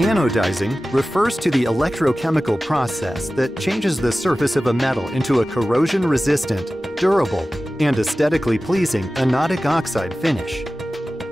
Anodizing refers to the electrochemical process that changes the surface of a metal into a corrosion resistant, durable, and aesthetically pleasing anodic oxide finish.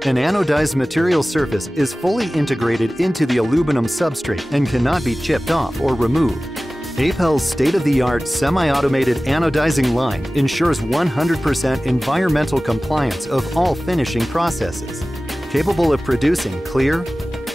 An anodized material surface is fully integrated into the aluminum substrate and cannot be chipped off or removed. APEL's state-of-the-art semi-automated anodizing line ensures 100% environmental compliance of all finishing processes, capable of producing clear,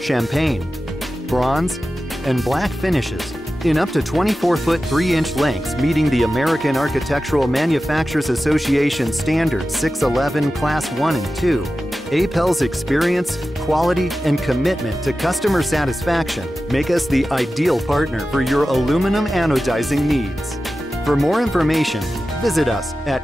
champagne, bronze, and black finishes in up to 24-foot 3-inch lengths meeting the American Architectural Manufacturers Association Standard 611 Class 1 and 2. APEL's experience, quality, and commitment to customer satisfaction make us the ideal partner for your aluminum anodizing needs. For more information, visit us at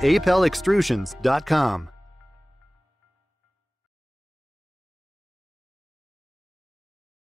apelextrusions.com.